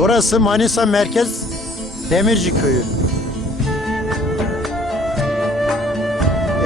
Burası Manisa Merkez Demirci Köyü.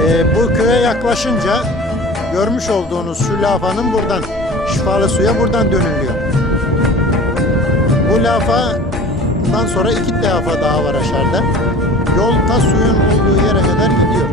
Ee, bu köye yaklaşınca görmüş olduğunuz şu lafanın buradan, şifalı suya buradan dönülüyor. Bu lafadan sonra iki lafa daha var aşağıda. Yol ta suyun olduğu yere kadar gidiyor.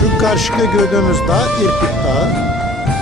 Şu karşıda gördüğümüz dağ İrpik Dağı.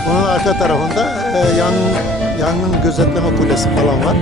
Onun arka tarafında e, yangın, yangın gözetleme kulesi falan var.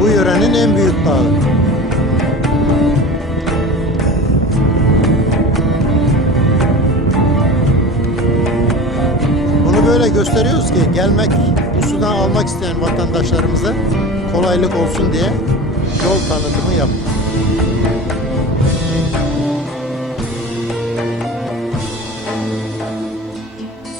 Bu yörenin en büyük dağı. Böyle gösteriyoruz ki gelmek, bu sudan almak isteyen vatandaşlarımıza kolaylık olsun diye yol tanıtımı yaptık.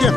Selamünaleyküm.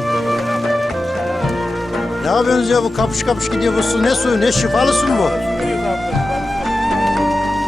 Ne yapıyorsunuz ya bu kapış kapış gidiyor bu su ne su ne şifalı bu?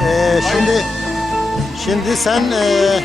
Ee, şimdi şimdi sen ee,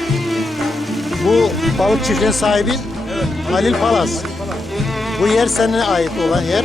bu balık çiftliğinin sahibi Halil Palas. Bu yer senin ait olan yer.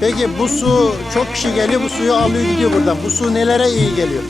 Peki bu su çok kişi geliyor bu suyu alıyor gidiyor buradan. Bu su nelere iyi geliyor?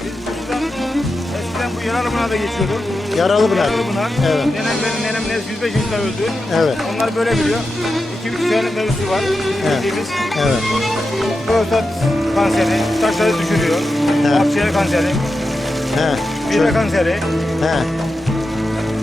Yaralı buna da geçiyordu. Yaralı Pınar. Yaralı buna. Evet. Nenem benim nenem ne 105 yaşında öldü. Evet. Onlar böyle biliyor. 2-3 senelik mevzusu var. Evet. Bildiğimiz. Evet. Prostat kanseri, taşları düşürüyor. Evet. Akciğer kanseri, He. mide kanseri. He.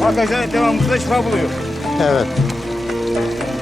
Arkadaşlar devamlı şifa buluyor. Evet.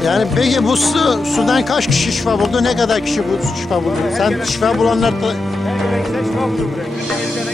Yani peki bu su, sudan kaç kişi şifa buldu? Ne kadar kişi bu şifa buldu? Sen şifa bulanlar da... Her gelen kişiler şifa buluyor buraya. Günde 50 tane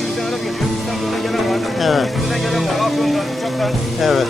Evet. İzmir'den gelen. Afyon'dan, Uşak'tan. Evet.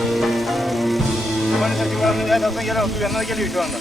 Manisa civarından her taraftan gelen. Bu yanına geliyor şu anda.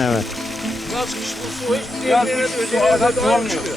Evet. Yaz kış bu su hiçbir Yaz yerine kış özel su arada yerine çoğalmıyor. çıkıyor.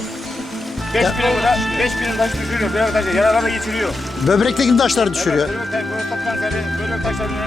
5 binin taş, 5 binin taş düşürüyor. Bir arkadaşlar yaralar da geçiriyor. Böbrekteki taşları düşürüyor. Evet, böbrek, prostat kanseri, böbrek taşlarını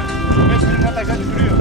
5 bin taşlar düşürüyor.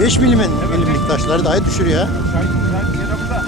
5 milimin milimlik taşları dahi düşürüyor. Şahit, şahit, şeyde burada.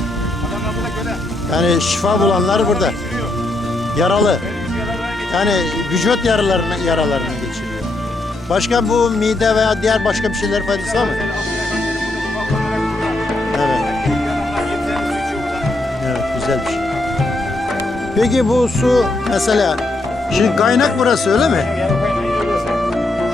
Adamlar burada göre. Yani şifa bulanlar burada. Geçiriyor. Yaralı. Böyle bir yaralara. Yani vücut yaralarını, yaralarını geçiriyor. Başka bu mide veya diğer başka bir şeyler faydası var mı? Evet. Evet, güzel bir şey. Peki bu su mesela, şimdi kaynak burası öyle mi?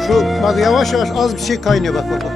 Şu bak yavaş yavaş az bir şey kaynıyor bak bak bak.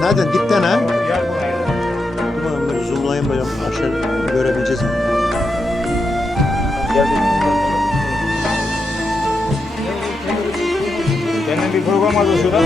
Nereden? Dipten ha? Böyle zoomlayayım böyle aşağı görebileceğiz mi? Benden bir program vardı şurada.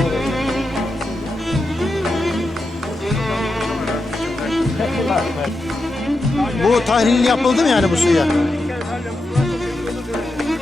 Bu tahlil yapıldı mı yani bu suya?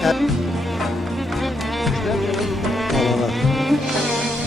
Evet.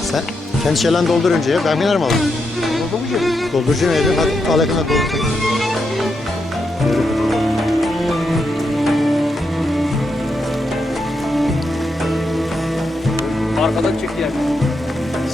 Sen kendi şelen doldur önce ya. Ben binerim alayım. Dolduracağım evde. Hadi al yakına doldur. Yani.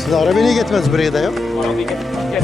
Siz araba niye getirmez buraya da ya? Arabayı çık. Gel.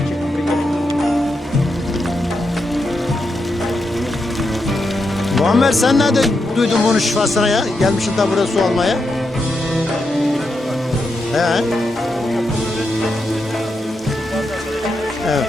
Muammer sen nerede duydun bunu şifasına ya? Gelmişsin de buraya su almaya. He. Evet.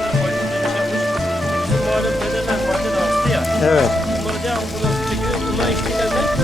Evet.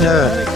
Evet.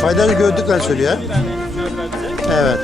Faydalı gördüklerini söylüyor. Evet.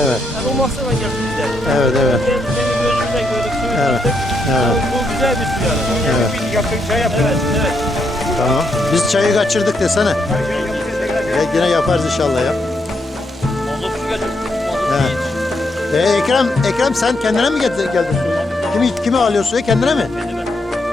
Evet. Yani o maksatla geldik bizler. Evet, evet. Kendi gözümüzle gördük, suyu Evet, tattık. evet. Bu, bu güzel bir su yani. Evet. Bir yaptık şey yaptık. Evet, evet. Tamam. Biz çayı kaçırdık desene. Ya yine yaparız inşallah ya. Mazot su Evet. değil. E, Ekrem, Ekrem sen kendine mi geldin, geldin suyu? Kimi, kimi alıyorsun suyu kendine mi? Kendime.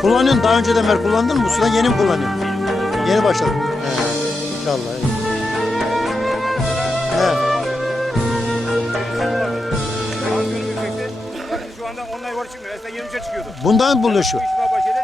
Kullanıyorsun. Daha önceden beri kullandın mı bu sudan? Yeni mi kullanıyorsun? Yeni başladın. He, inşallah. He. Şu anda ondan yukarı çıkmıyor. Eskiden 23'e çıkıyordu. Bundan mı buluyor şu? İşime başladı.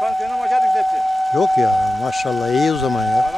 Tansiyonum aşağı düştü hepsi. Yok ya maşallah iyi o zaman ya.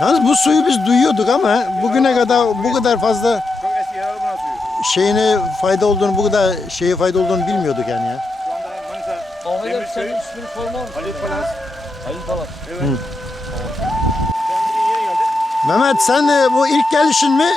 Yalnız bu suyu biz duyuyorduk ama bugüne kadar bu kadar fazla çok eski yararlı buna suyu. şeyine fayda olduğunu, bu kadar şeye fayda olduğunu bilmiyorduk yani ya. Ahmet abi senin ismini sormam mısın? Halil Palas. Halil Palas. Evet. Geldim. Mehmet sen de bu ilk gelişin mi?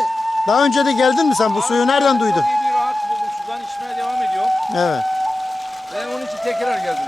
Daha önce de geldin mi sen? Bu suyu nereden duydun? Bir rahat buldum. Sudan içmeye devam ediyorum. Evet. Ben onun için tekrar geldim.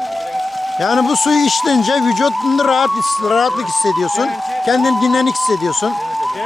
Yani bu suyu içtince vücudunda rahat rahatlık hissediyorsun. Kendini dinlenik hissediyorsun.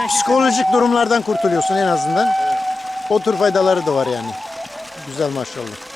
Psikolojik durumlardan kurtuluyorsun en azından. O tür faydaları da var yani. Güzel maşallah.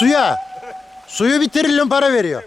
Suya. Suyu bir trilyon para veriyor.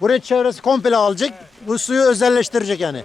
Buraya çevresi komple alacak. Bu suyu özelleştirecek yani.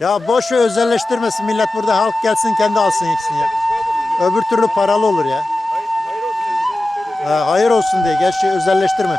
Ya boş ver özelleştirmesin millet burada halk gelsin kendi alsın içsin ya. Öbür türlü paralı olur ya. Hayır, hayır olsun. Ha, hayır olsun diye gerçi özelleştirme.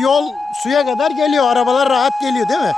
Yol suya kadar geliyor. Arabalar rahat geliyor değil mi?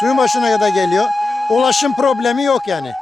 Suyun başına kadar geliyor. Ulaşım problemi yok yani.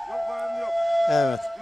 Evet.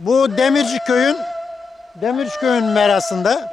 Bu Demirci köyün Demirci köyün merasında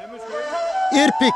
İrpik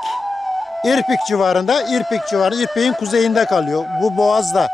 İrpik civarında İrpik civarı İrpik'in kuzeyinde kalıyor. Bu boğazda.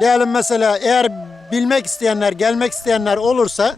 Diyelim mesela eğer bilmek isteyenler, gelmek isteyenler olursa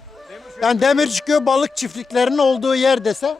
yani Demirciköy balık çiftliklerinin olduğu yer dese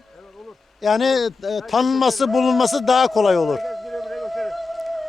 yani e, tanınması, bulunması daha kolay olur.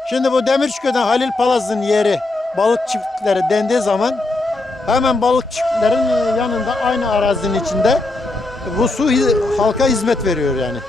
Şimdi bu Demirciköy'den Halil Palaz'ın yeri balık çiftlikleri dendiği zaman hemen balık çiftliklerin e, yanında aynı arazinin içinde bu su halka hizmet veriyor yani.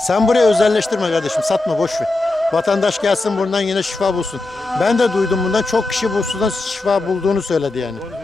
Sen buraya özelleştirme kardeşim satma boş ver. Vatandaş gelsin buradan yine şifa bulsun. Ben de duydum bundan çok kişi bu sudan şifa bulduğunu söyledi yani. Doğru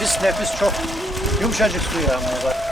Nefis nefis çok yumuşacık su ya bak.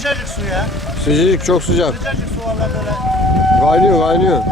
Sıcacık su ya. Sıcacık çok sıcak. Sıcacık su valla böyle. Kaynıyor kaynıyor.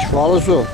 Şifalı su.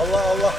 Allah Allah.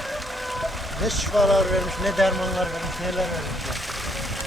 Ne şifalar vermiş, ne dermanlar vermiş, neler vermiş ya.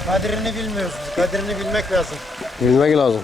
Kadrini bilmiyoruz. Kadrini bilmek lazım. Bilmek lazım.